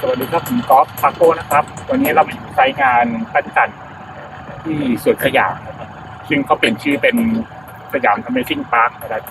สวัสดีครับผมกอล์ฟพาโก้นะครับ วันนี้เรามาอยู่ไซต์งานปั้นจันทร์ที่สวนสยามนะครับซึ่งเขาเปลี่ยนชื่อเป็นสยาม Amazing Park นะครับ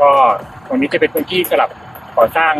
ก็ตรงนี้จะเป็นพื้นที่สำหรับก่อสร้าง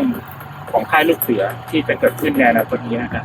ของค่ายลูกเสือที่จะเกิดขึ้นในอนาคตนี้นะครับ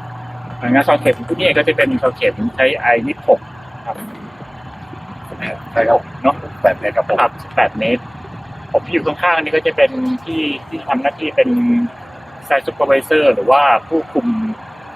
งานเสาเข็มที่นี่ก็จะเป็นเสาเข็มใช้ไอยี่หกครับใช่ครับเนาะแปดเมตรครับผมครับ8เมตร ผมที่อยู่ข้างๆนี่ก็จะเป็นที่ที่ทำหน้าที่เป็น ไซต์ซูเปอร์วิเซอร์หรือว่าผู้คุม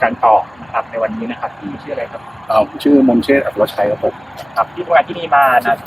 การต่อนะครับในวันนี้นะครับที่ชื่ออะไรครับเอ่อผมชื่อมนเชษฐ์อัครชัยครับผมครับที่ทำงานที่นี่มานาน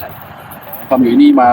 ทำอยู่ที่นี่มา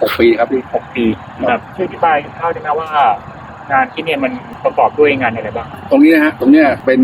หกปีครับพี่หกปีนะครับช่วยอธิบายเล่าได้ไหมว่างานที่เนี่ยมันประกอบด้วยงานอะไรบ้าง ตรงนี้นะฮะตรงเนี้ยเป็น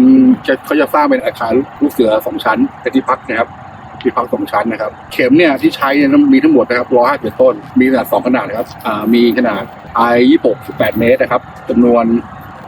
จะเขาจะสร้างเป็นอาคารลูกเสือสองชั้นเป็นที่พักนะครับที่พักสองชั้นนะครับ เข็มเนี่ยที่ใช้เนี่ยมีทั้งหมดนะครับร้อยห้าสิบต้น มีขนาดสองขนาดนะครับอ่ามีขนาด I ยี่หกสิบแปดเมตรนะครับจำนวน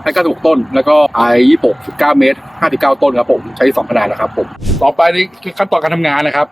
ให้เก้าสิบต้น แล้วก็ I ยี่หกสิบเก้าเมตรห้าสิบเก้าต้นครับผม ใช้สองขนาดนะครับผม ต่อไปนี่คือขั้นตอนการทำงานนะครับ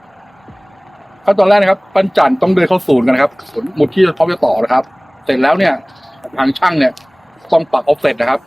ขั้นตอนแรกนะครับปั้นจันทร์ต้องเดินเข้าศูนย์กันนะครับศูนย์หมุดที่พร้อมจะต่อนะครับ เสร็จแล้วเนี่ยทางช่างเนี่ยต้องปรับออฟเซตนะครับ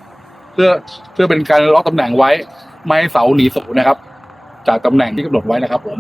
เพื่อเพื่อเป็นการล็อกตำแหน่งไว้ ไม่ให้เสาหนีศูนย์นะครับ จากตำแหน่งที่กำหนดไว้นะครับ ผม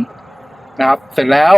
นะครับ เสร็จแล้ว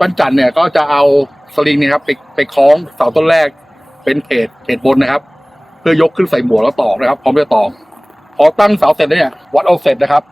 ปั้นจันทร์เนี่ยก็จะเอาสลิงเนี่ยครับไปไปคล้องเสาต้นแรกเป็นเพจเพจบนนะครับ พื่อยกขึ้นใส่หมวกแล้วตอกนะครับพร้อมจะตอกพอตั้งเสาเสร็จแล้วเนี่ย วัดเอาเสร็จนะครับ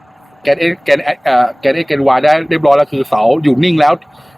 แกนเอแกนเอ่อแกนเอแกนวายได้เรียบร้อยแล้วคือเสาอยู่นิ่งแล้ว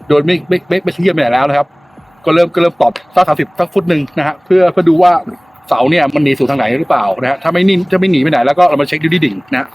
โดยไม่ไม่ไม่ไม่เคลื่อนไปไหนแล้วนะครับ ก็เริ่มก็เริ่มตอบสักสามสิบสักฟุตหนึ่งนะฮะเพื่อเพื่อดูว่าเสาเนี่ยมันหนีสู่ทางไหนหรือเปล่านะฮะถ้าไม่นิ่งถ้าไม่หนีไปไหนแล้วก็เรามาเช็คดูที่ดิ่งนะ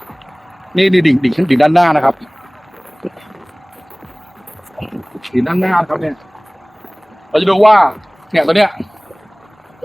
นี่นี่ดิ่งดิ่งดิ่งด้านหน้านะครับดิ่งด้านหน้าครับเนี่ย เราจะดูว่า เนี่ยตัวเนี้ย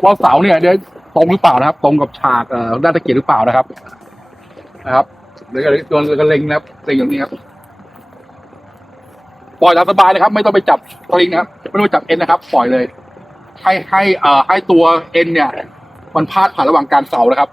ว่าเสาเนี่ยได้ ตรงหรือเปล่านะครับ ตรงกับฉากเอ่อด้านตะเกียบหรือเปล่านะครับนะครับแล้วก็ตัวก็เล็งนะครับเล็งอย่างนี้ครับปล่อยตามสบายนะครับ ไม่ต้องไปจับสลิงนะครับไม่ต้องไปจับเอ็นนะครับ ปล่อยเลย ให้ให้เอ่อให้ตัวเอ็นเนี่ย มันพาดผ่านระหว่างการเสานะครับ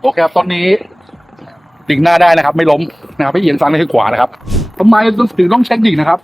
โอเคครับตอนนี้ดิ่งหน้าได้นะครับ ไม่ล้มนะครับไม่เอียงซ้ายไม่ขวานะครับทำไมถึงต้องเช็คดิ่งนะครับ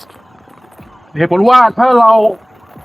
เหตุผลว่าถ้าเรา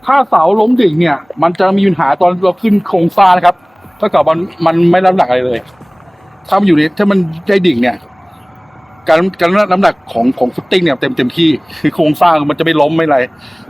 ถ้าเสาล้มดิ่งเนี่ย มันจะมีปัญหาตอนเราขึ้นโครงสร้างนะครับถ้าเกิดมันมันไม่รับน้ำหนักอะไรเลย ถ้ามันอยู่ในถ้ามันได้ดิ่งเนี่ย การการน้ำหนักของของฟุตติ้งเนี่ยเต็มเต็มที่คือโครงสร้างมันจะไม่ล้มไม่อะไร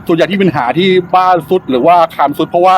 ส่วนใหญ่ที่ปัญหาที่บ้านซุดหรือว่าอาคารซุดเพราะว่า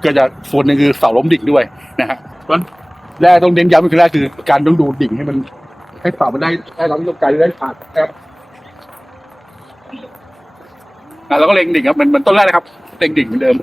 เกิดจากส่วนหนึ่งคือเสาล้มดิ่งด้วยนะฮะเพราะฉะนั้นแรกต้องเน้นย้ำคือแรกคือการต้องดูดิ่งให้มันให้เสามันได้ได้รับที่ต้องการได้ผ่านนะครับ อะเราก็เล็งดิ่งครับเหมือนเหมือนต้นแรกนะครับเล็งดิ่งเหมือนเดิม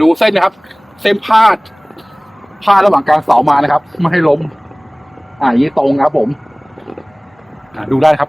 ดูเส้นนะครับ เส้นพาดพาดระหว่างกลางเสามานะครับไม่ให้ล้ม อ่าอย่างนี้ตรงครับ ผมอ่าดูได้ครับ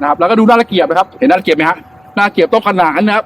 นะครับแล้วก็ดูด้านละเกียบนะครับ เห็นด้านละเกียบไหมฮะหน้าเกียบต้องขนานนะครับ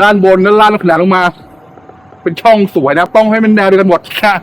ด้านบนด้านล่างขนานลงมา เป็นช่องสวยนะครับต้องให้มันแนวเดียวกันหมดค่ะ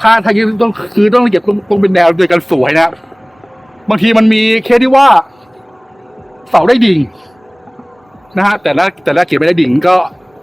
ถ้าทางนี้ต้องคือต้องละเกียบต้องเป็นแนวเดียวกันสวยนะครับบางทีมันมีเคสที่ว่า เสาได้ดิ่งนะฮะแต่ละแต่ละเกียบไม่ได้ดิ่ง ก็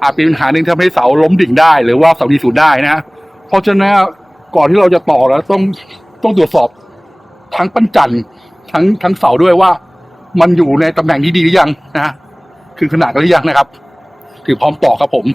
อาจเป็นปัญหาหนึ่งที่ทำให้เสาล้มดิ่งได้ หรือว่าเสาดีสูดได้นะฮะเพราะฉะนั้นก่อนที่เราจะต่อแล้วต้องต้องตรวจสอบทั้งปั้นจันทั้งทั้งเสาด้วยว่า มันอยู่ในตำแหน่งที่ดีหรือยังนะฮะคือขนาดกันหรือยังนะครับ ถือพร้อมต่อครับผม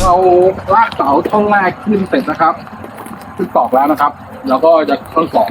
เราลากเสาท่อนแรกขึ้นเสร็จนะครับขึ้นตอกแล้วนะครับ แล้วก็จะท่อนสอง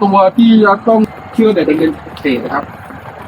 ตัวที่เราต้องเชื่อเนี่ยเป็นเศษนะครับ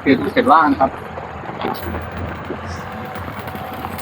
เศษเศษล่างครับ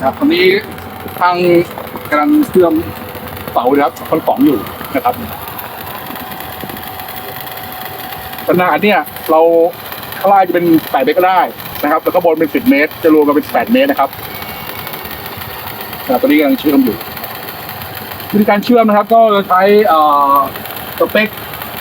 ครับตอนนี้ทางกำลังเชื่อมเสาเลยครับคนสองอยู่นะครับขนาดเนี่ยเราข้างล่างจะเป็นแปดเมตรก็ได้นะครับ แล้วก็บนเป็นสิบเมตร จะรวมกันเป็นแปดเมตรนะครับอ่าตอนนี้กำลังเชื่อมอยู่วิธีการเชื่อมนะครับ ก็จะใช้เอ่อสเปค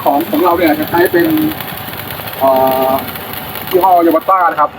ของของเราเนี่ยจะใช้เป็นเอ่อ ยี่ห้อยามาต้านะครับ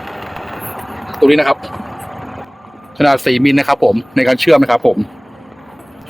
ตัวนี้นะครับ ขนาดสี่มิลนะครับ ผมในการเชื่อมนะครับ ผม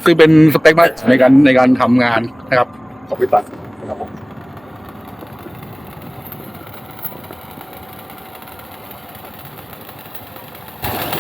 ซึ่งเป็นสเปคมาตรในการในการทำงานนะครับของพิตันนะครับผม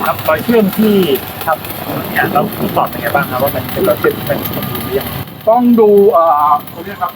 ครับรอยเชื่อมที่ทำเนี่ยเราทดสอบเป็นไงบ้างครับว่ามันเป็นรอยเชื่อมที่มันสมบูรณ์หรือยังต้องดูเอ่อตรงนี้ครับ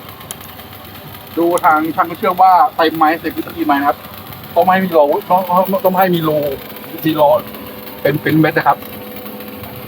ดูทางทางเชื่อมว่าเต็มไหมเต็มพื้นที่ไหมนะครับ ต้องไม่ให้มีรูต้องต้องต้องให้มีรูซีโรเป็นเป็นเม็ดนะครับ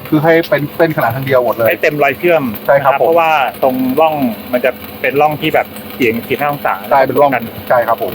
คือให้เป็นเส้นขนาดทางเดียวหมดเลยให้เต็มรอยเชื่อมใช่ครับนะผมเพราะว่าตรงร่องมันจะเป็นร่องที่แบบเฉียงสี่ห้าองศาใช่เป็นร่องกันใช่ครับผม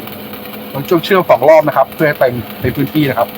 ต้องเชื่อมเชื่อมสองรอบนะครับ เพื่อให้เต็มในพื้นที่นะครับ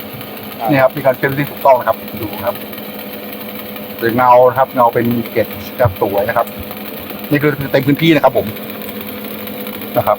นี่ครับมีการเชื่อมที่ถูกต้องนะครับ ดูครับหรือเงานะครับเงาเป็นเกล็ดแบบสวยนะครับ นี่คือเต็มพื้นที่นะครับผมนะครับ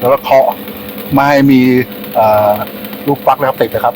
แล้วก็เคาะไม่ให้มีเอ่อ ลูกปลั๊กนะครับติดนะครับ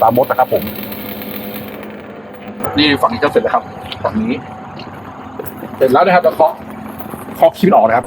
ตามมดนะครับผม นี่ฝั่งนี้ก็เสร็จแล้วครับฝั่งนี้ เสร็จแล้วนะครับแล้วเคาะเคาะคิดออกนะครับ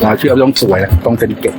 เราเชื่อมต้องสวยนะต้องเป็นเก่ง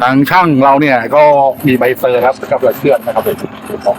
ทางช่างเราเนี่ย ก็มีใบเซอร์ครับกับรอยเชื่อมนะครับเป็นของ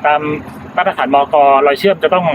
ตามมาตรฐานมกรอยเชื่อมจะต้อง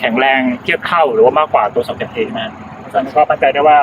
แข็งแรงเทียบเท่าหรือว่ามากกว่าตัวสองเจ็ดเองนะฉะนั้นก็มั่นใจได้ว่า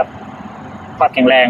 ความแข็งแรง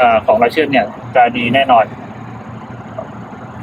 อของรอยเชื่อมเนี่ยจะดีแน่นอน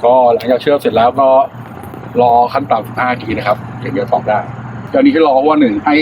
ก็หลังจากเชื่อมเสร็จแล้วก็รอขั้นต่ำ5นาทีนะครับถึงจะตอกได้เดี๋ยวนี้ที่รอว่าหนึ่งให้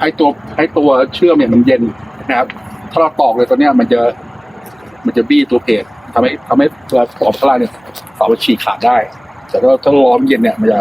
ให้ตัวให้ตัวเชื่อมเนี่ยมันเย็นนะครับ ถ้าเราตอกเลยตัวเนี้ยมันจะมันจะบี้ตัวเพจทำให้ทำให้ตัวขอบข้างล่างเนี่ยสามันฉีกขาดได้ แต่ถ้าถ้าร้อนเย็นเนี่ยมันจะ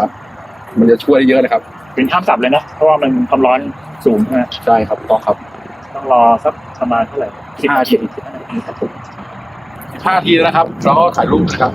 มันจะช่วยได้เยอะนะครับ เป็นข้ามสับเลยนะ เพราะว่ามันความร้อนสูงนะใช่ครับต้องครับ ต้องรอสักประมาณเท่าไหร่สิบห้านาทีทีสิบห้านาทีครับผมห้าทีนะครับ แล้วก็ถ่ายรูปนะครับ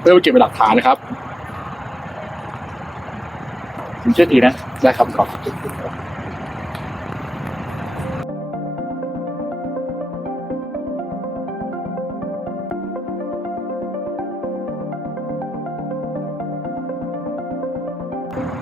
เพื่อไปเก็บเป็นหลักฐานนะครับผมเชื่อทีนะ ได้ครับครับ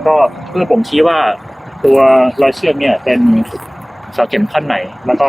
ก็เพื่อผมชี้ว่าตัวรอยเชื่อมเนี่ยเป็นเสาเข็มขั้นไหน แล้วก็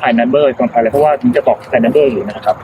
ถ่ายนัมเบอร์ตรงอะไรเพราะว่ามันจะบอกถ่ายนัมเบอร์อยู่นะครับ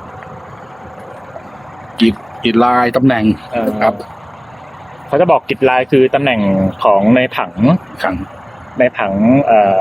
กีดกีดลายตำแหน่งเอ่อครับเขาจะบอกกิจลายคือตำแหน่งของในผังขังในผังเอ่อ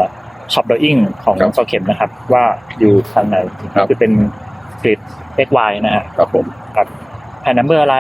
ช็อปดออิ่งของครับเสาเข็มนะครับ ว่าอยู่ทางไหนครับคือเป็นกริด x y นะฮะครับผมถ่ายนัมเบอร์อะไร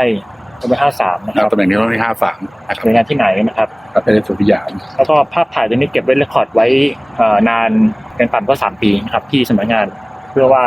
นัมเบอร์ห้าสามนะคนะรับตำแหน่งนี้ต้องที่ห้าสามนะคหรับน่วยงานที่ไหนนะครับ ครับเป็นสุริยามแล้วก็ภาพถ่ายตัวนี้เก็บไว้เรคคอร์ดไว้เอ่อนานเป็นต่ำก็สามปีนะครับที่สำนักงาน เพื่อว่า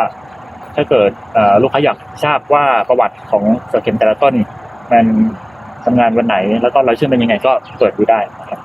ถ้าเกิดเอ่อลูกค้าอยากทราบว่าประวัติของเสาเข็มแต่ละต้น มันทำงานวันไหน แล้วก็รายชื่อเป็นยังไงก็เปิดดูได้นะครับ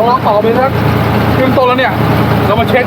พอเราต่อไปสักครึ่งต้นแล้วเนี่ย เรามาเช็ค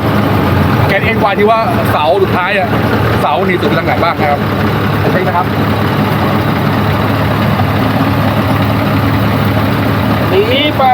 แกนเอ็นวายที่ว่าเสาสุดท้ายอะเสาหนีสุดไปทางไหนบ้างนะครับเช็คนะครับหนีไป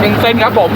หนึ่งเซนครับผม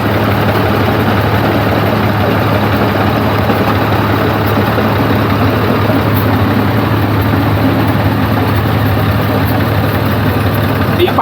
หนีไป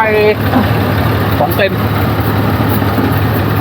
สองเซน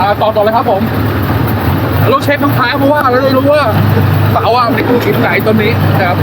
อ่าต่อต่อเลยครับผมเราเช็คทั้งท้ายเพราะว่าเราได้รู้ว่าเสาอะมันอยู่ที่ไหนต้นนี้นะครับ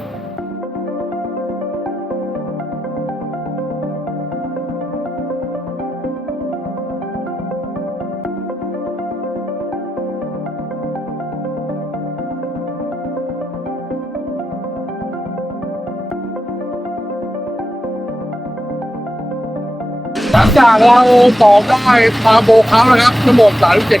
หลังจากเราตอกได้พาโบเขานะครับทั้งหมดสามเจ็ด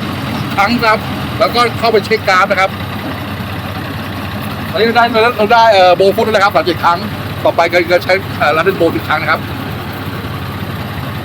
ครั้งครับ แล้วก็เข้าไปเช็คกราฟนะครับตอนนี้เราได้เราได้เอ่อโบฟุตแล้วนะครับสามเจ็ดครั้ง ต่อไปก็จะใช้เอ่อลันเดนโบอีกครั้งนะครับ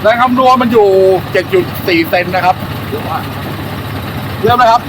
แรงคำนวณมันอยู่เจ็ดจุดสี่เซนนะครับเริ่มนะครับ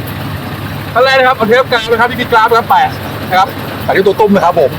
ขั้นแรกนะครับเอาเทปกราฟนะครับที่มีกราฟนะครับแปะนะครับแปะที่ตัวตุ้มนะครับผม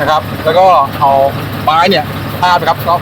นะครับ แล้วก็เอาไม้เนี่ยพาดนะครับก็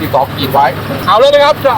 ที่กอล์ฟกินไว้ เอาเลยนะครับจะ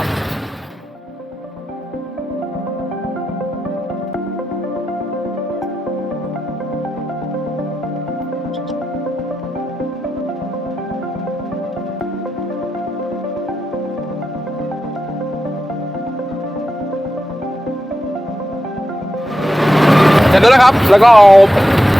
เสร็จแล้วนะครับ แล้วก็เอา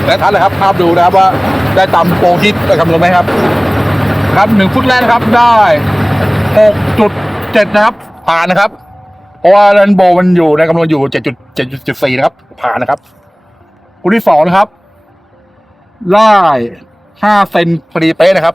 แต่ทัดเลยครับภาพดูนะครับว่าได้ตามโปรที่กำหนดไหมครับ ครับหนึ่งฟุตแรกนะครับได้ หกจุดเจ็ดนะครับ ผ่านนะครับ เพราะว่ารันโบมันอยู่ในคำนวณอยู่เจ็ดจุดเจ็ดจุดสี่นะครับ ผ่านนะครับฟุตที่สองนะครับ ได้ห้าเซนพอดีเป๊ะนะครับ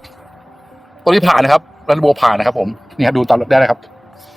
ตัวนี้ผ่านนะครับรันโบผ่านนะครับ ผมนี่ครับดูตามได้เลยครับ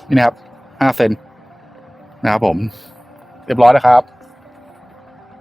นี่นะครับห้าเซนนะครับผม เรียบร้อยนะครับ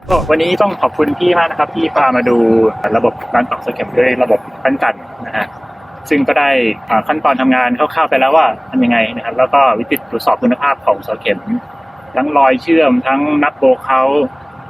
ก็วันนี้ต้องขอบคุณพี่มากนะครับ ที่พามาดูระบบการตอกสาเข็มด้วยระบบปั้นจันทร์นะฮะ ซึ่งก็ได้ขั้นตอนทำงานคร่าวๆไปแล้วว่าทำยังไงนะครับ แล้วก็วิธีตรวจสอบคุณภาพของเสาเข็ม ทั้งรอยเชื่อมทั้งนับโบเขา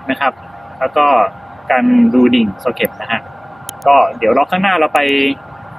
นะครับ แล้วก็การดูดิ่งเสาเข็มนะฮะก็เดี๋ยวรอบข้างหน้าเราไป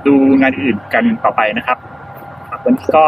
ดูงานอื่นกันต่อไปนะครับครับวันนี้ก็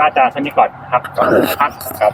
น่าจะเท่านี้ก่อนครับขอบคุณครับครับ